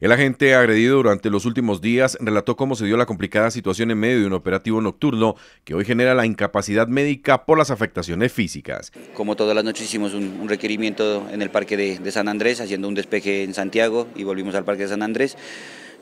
El agente agredido durante los últimos días relató cómo se dio la complicada situación en medio de un operativo nocturno que hoy genera la incapacidad médica por las afectaciones físicas. Como todas las noches hicimos un, requerimiento en el parque de, San Andrés, haciendo un despeje en Santiago y volvimos al parque de San Andrés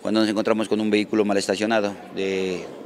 cuando nos encontramos con un vehículo mal estacionado.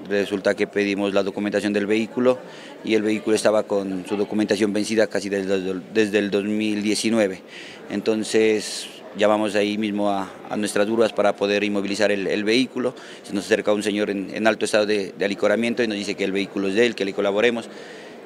resulta que pedimos la documentación del vehículo y el vehículo estaba con su documentación vencida casi desde, desde el 2019. Entonces llamamos ahí mismo a, nuestras grúas para poder inmovilizar el, vehículo. Se nos acerca un señor en, alto estado de, alicoramiento y nos dice que el vehículo es de él, que le colaboremos.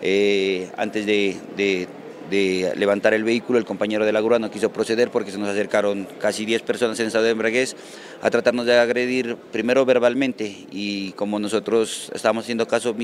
Eh, antes de, de levantar el vehículo, el compañero de la grúa no quiso proceder porque se nos acercaron casi 10 personas en estado de embriaguez a tratarnos de agredir primero verbalmente y como nosotros estábamos haciendo caso,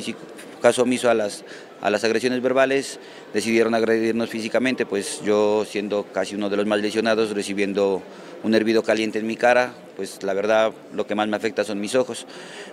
caso omiso a las, a las agresiones verbales, decidieron agredirnos físicamente, pues yo siendo casi uno de los más lesionados, recibiendo un hervido caliente en mi cara, pues la verdad lo que más me afecta son mis ojos.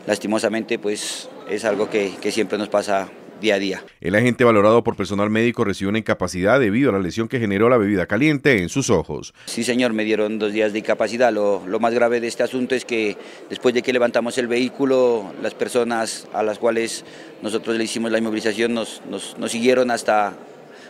Lastimosamente pues es algo que, que siempre nos pasa día a día. El agente valorado por personal médico recibió una incapacidad debido a la lesión que generó la bebida caliente en sus ojos. Sí, señor, me dieron dos días de incapacidad. Lo, más grave de este asunto es que después de que levantamos el vehículo, las personas a las cuales nosotros le hicimos la inmovilización nos, nos, siguieron hasta,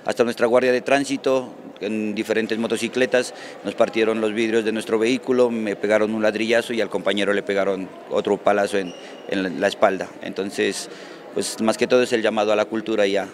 hasta nuestra guardia de tránsito en diferentes motocicletas, nos partieron los vidrios de nuestro vehículo, me pegaron un ladrillazo y al compañero le pegaron otro palazo en, en la espalda. Entonces, pues más que todo es el llamado a la cultura ya,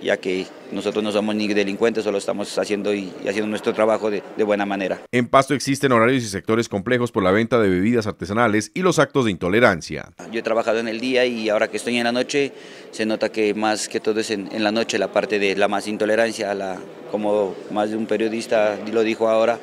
ya que nosotros no somos ni delincuentes, solo estamos haciendo y, haciendo nuestro trabajo de, de, buena manera. En Pasto existen horarios y sectores complejos por la venta de bebidas artesanales y los actos de intolerancia. Yo he trabajado en el día y ahora que estoy en la noche, se nota que más que todo es en, en la noche la parte de la más intolerancia, la, como más de un periodista lo dijo ahora,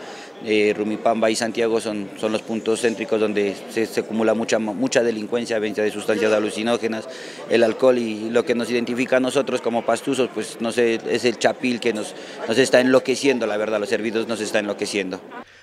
eh, Rumipamba y Santiago son, son los puntos céntricos donde se, acumula mucha, mucha delincuencia, venta de sustancias alucinógenas, el alcohol y lo que nos identifica a nosotros como pastuzos, pues no sé, es el chapil que nos, nos está enloqueciendo, la verdad, los servidos nos está enloqueciendo.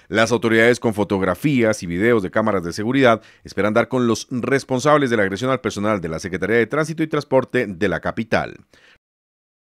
Las autoridades con fotografías y videos de cámaras de seguridad esperan dar con los responsables de la agresión al personal de la Secretaría de Tránsito y Transporte de la capital.